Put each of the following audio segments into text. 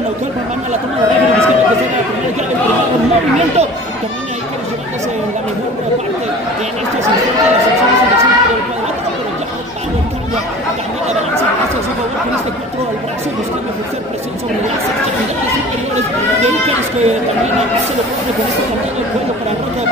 termina Naucalpan, van a la toma de Raven, izquierda que será la primera llave, el primer movimiento. Termina Icarus llevándose la mejor parte en estos instantes de las acciones en el centro del cuadrilátero, pero ya Power cambia, cambia la balanza hacia su favor con este 4 al brazo, buscando ejercer presión sobre las extremidades superiores de Icarus, que también se lo pone con este camino del cuello para Roca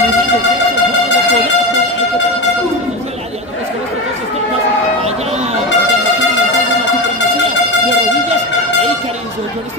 midiendo fuerza, juego de poder,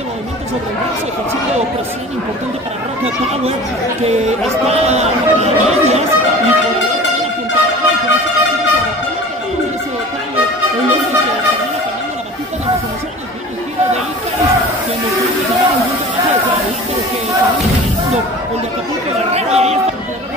este movimiento sobre el brazo, ejerciendo presión importante para Roca Power, que está a medias y por ahí también apuntando con ese partido que recuerda, pero ese detalle, el hombre que termina cambiando la batita de las emociones, viene el giro de Icarus, que nos viene también un buen trabajo de cuadrilátero que termina ganando el de Acapulco Guerrero, y ahí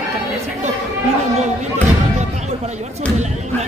está regresando, viene el movimiento de Rock Power para llevar sobre la luna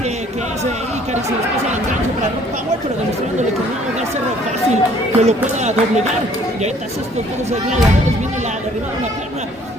este que es Icarus y después el enganche para Rock Power, pero demostrándole que no va a ser fácil que lo pueda doblegar, y ahí está estos todos de gladiadores, viene la derribada una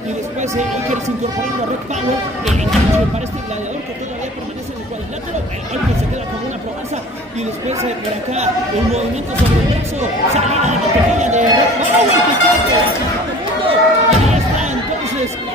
y después eh, Icarus incorporando a Rock Power, el enganche para este gladiador que todavía permanece en el cuadrilátero, el golpe se queda como una promesa, y después eh, por acá el movimiento sobre el brazo, salida la pequeña de Rock Power, que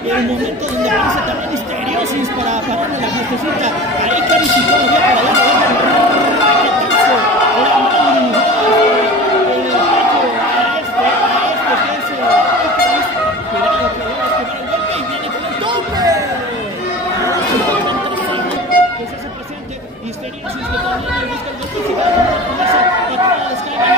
entonces el momento donde aparece también Histeriosis para pararle la fiestecita a Icarus y todavía para allá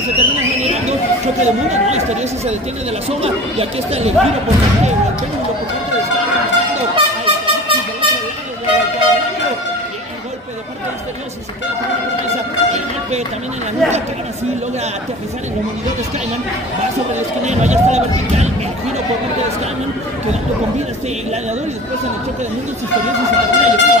que se termina generando, choque de mundo, no, Histeriosis se detiene de la soga y aquí está el giro por parte de péndulo por parte de Skyrim buscando a Histeriosis del otro lado del cuadrilátero y el golpe de parte de Histeriosis se queda con una promesa el golpe también en la nuca que ahora sí logra aterrizar en la humanidad de Skyman va sobre el esquinero, allá está la vertical el giro por parte de Skyman quedando con vida este gladiador y después en el choque de mundos Histeriosis se termina llevando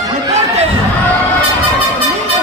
a la parte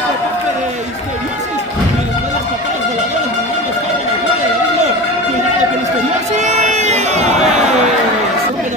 por parte de Histeriosis juego de la cuidado con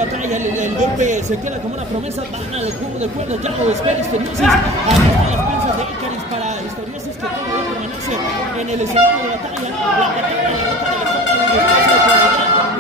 batalla, el, el golpe se queda como una promesa, van al juego de cuerda, ya lo espera Histeriosis, aquí están las pinzas de Icarus para que permanece en el escenario de batalla, la batalla la estómago y después de que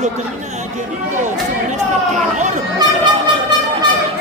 lo termina llevando sobre este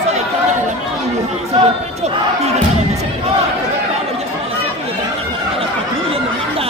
se le cae de la mano y lo sobre el pecho y de nuevo no se percata de Robert Power, ya está en la seca y le termina parando las patrullas, lo manda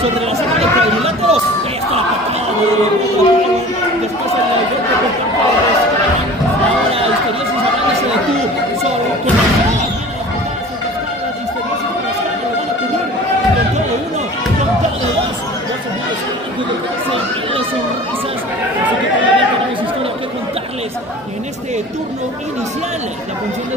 sobre la zona del cuadrilátero, ahí está la patada de Robert Power, después el golpe por parte de Skyline, ahora Histeriosis hablándose de tú, solo con la viene las patadas en cascada de Histeriosis para Skyline, lo van a cubrir con todo uno, con todo dos, dos segundos que le pasan las sonrisas, así que todavía tenemos historia que contarles en este turno inicial de función de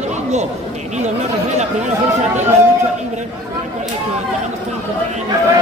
domingo en IWRG, la primera fuerza de la lucha libre. Recuerden que también nos pueden encontrar en nuestras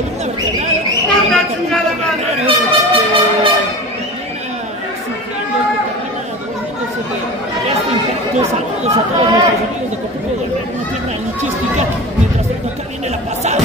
y que termina durmiéndose de este impacto saludos a todos nuestros amigos de Copico Guerrero una tierra luchística mientras tanto acá viene la pasada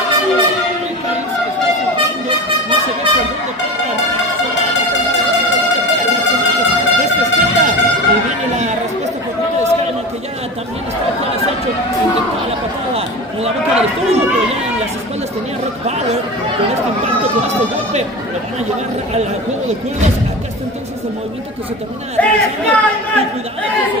intentó la patada en la boca del estómago pero ya en las espaldas tenía Rock Power con este impacto con este golpe. Lo van a llevar al juego de cuerdas. Acá está entonces el movimiento que se termina realizando y cuidado que se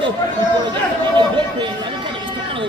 y por allá también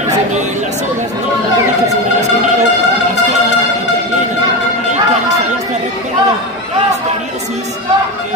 sobre las sogas, no la derecha sobre el escenario, a Skyman y también a Icaris, ahí está Power, Astariosis, que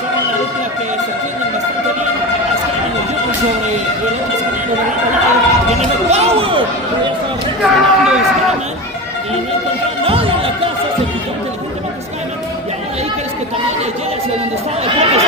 son la dupla que se entienden bastante bien, Skyman y John sobre el otro de lado a lado, viene Rock Power, pero ya estaba reaccionando Skyman, y no encontró nadie en la casa, se quitó inteligentemente Skyman, y ahora Icarus que también le llega hacia donde estaba el propio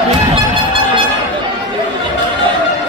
y no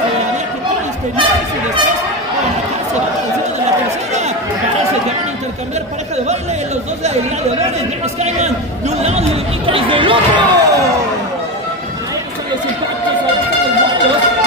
se había quitado experiencia y después por acá se va por encima de la tercera, parece intercambiar pareja de baile, los dos de gladiadores, viene Skyman de un lado y Icarus del otro. Los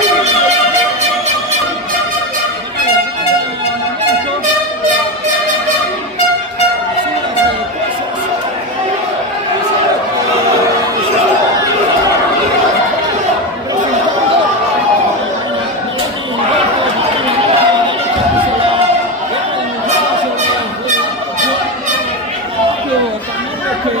este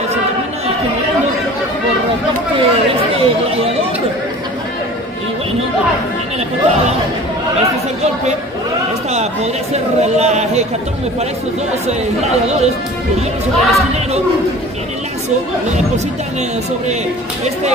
gladiador y bueno, viene la patada. Este es el golpe. Esta podría ser la hecatombe para estos dos eh, gladiadores. Llevan sobre el esquinero. Viene el lazo. Lo depositan eh, sobre este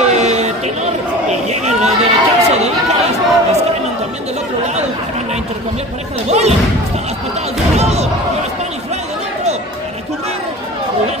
tenor. Y llega el derechazo de Icarus. Skyman también del otro lado. Van a intercambiar pareja de bola. Están las patadas de un lado. Y el Spanish Fly del otro. A recubrir. Rubén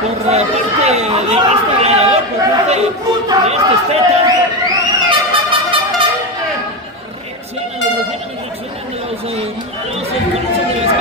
por parte de este gladiador, por parte de este esteta. Los los eh, de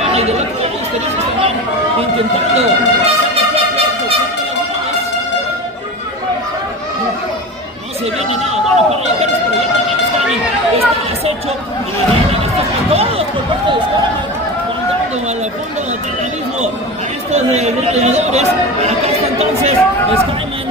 la y del otro lado también intentando las manos. No se viene nada bueno para Icarus, pero ya también y todos por parte de mandando al fondo del a estos eh, gladiadores. Acá está entonces Skyman,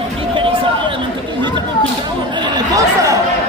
mantener muy bien pintado la cosa.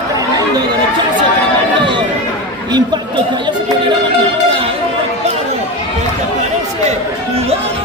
Tremendo derechazo, tremendo impacto que se ahora un el que ¡Cuidado!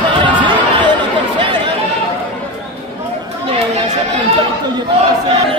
Para encima de la tercera de hacer el impacto llevarse a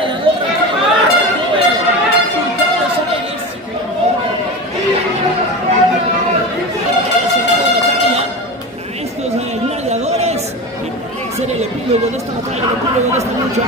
epílogo esta batalla, el epílogo de esta lucha.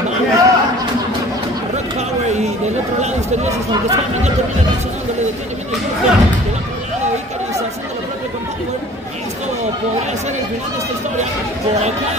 Rock Power y del otro lado Misteriosos, aunque Skyman ya termina reaccionando, le detiene bien el golpe. Del otro lado Icarus haciendo lo propio con Power. Esto podría ser el final de esta historia. Por acá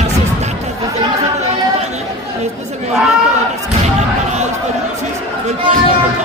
las estacas desde la más de la montaña. Después el movimiento de Skyman para Misteriosis. El puesto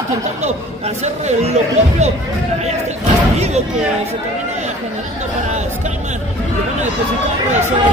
intentando hacer lo propio. A este castigo que se termina generando para Skyman y van a depositar eh, sobre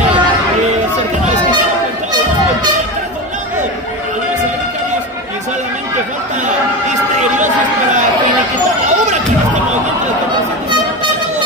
eh, cercano y solamente falta Histeriosis para finiquitar la obra con este movimiento de 450 grados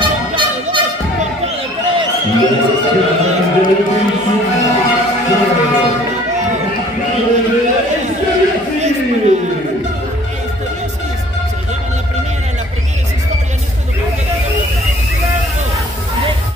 con dos, con tres Yeah.